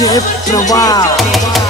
DJ a